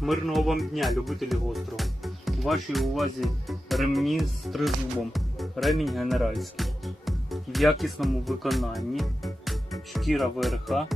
Мирного вам дня, любителі гострого. У вашій увазі ремні з тризубом. Ремінь генеральський. В якісному виконанні. Шкіра ВРХ. Е,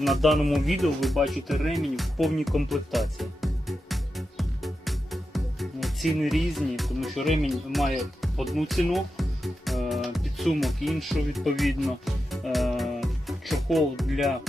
На даному відео ви бачите ремінь в повній комплектації. Е, Ціни різні, тому що ремінь має одну ціну, е, підсумок іншу відповідно. Е, Чохол для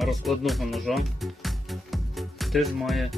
розкладного ножа теж має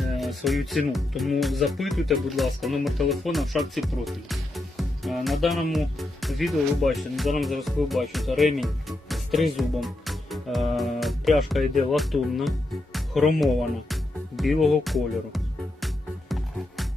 е, свою ціну. Тому запитуйте, будь ласка, номер телефона в шапці профілю. Е, На даному відео ви бачите, на даному зразку ви бачите ремінь з тризубом. Е, Пряжка йде латунна, хромована, білого кольору.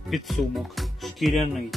Підсумок, шкіряний,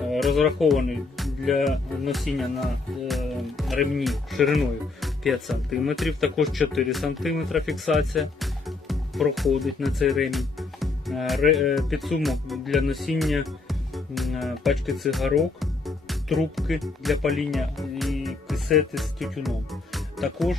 е, розрахований для носіння на е, ремні шириною 5 см, також 4 см фіксація проходить на цей ремінь. Е, Підсумок для носіння е, пачки цигарок, трубки для паління і кисети з тютюном. Також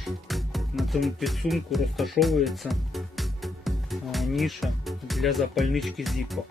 на цьому підсумку розташовується е, ніша для запальнички Zippo.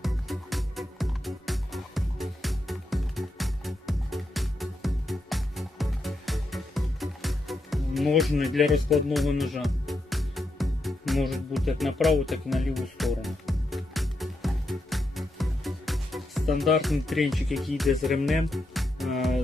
Ножни для розкладного ножа можуть бути як на праву, так і на ліву сторону. Стандартний тренчик, який йде з ремнем,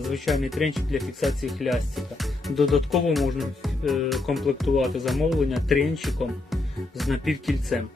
звичайний тренчик для фіксації хлястика. Додатково можна е, комплектувати замовлення тренчиком з напівкільцем.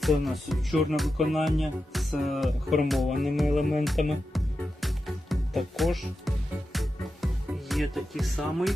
Це у нас чорне виконання з хромованими елементами. Також є такий самий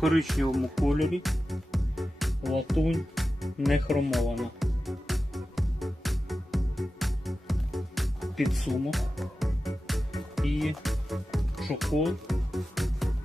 коричневому кольорі. Латунь не хромована. Підсумок і чохол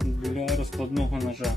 для розкладного ножа.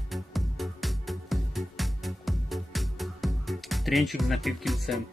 Тренчик з напівкільцем.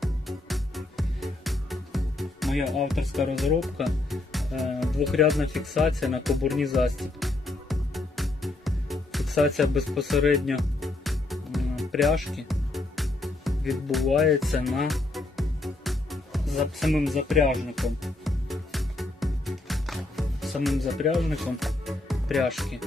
Моя авторська розробка е, двохрядна фіксація на кобурні застібки. Фіксація безпосередньо пряжки відбувається на за самим запряжником. Самим запряжником пряжки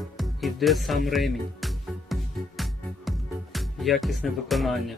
іде сам ремінь. Якісне виконання.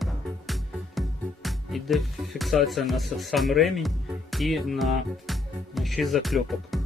Іде фіксація на сам ремінь і на 6 закльопок.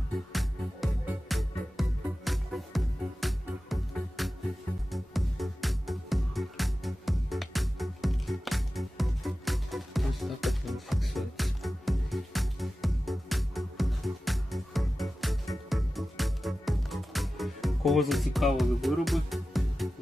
Кого зацікавили вироби,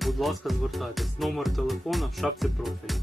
будь ласка, звертайтесь. Номер телефона в шапці профілю.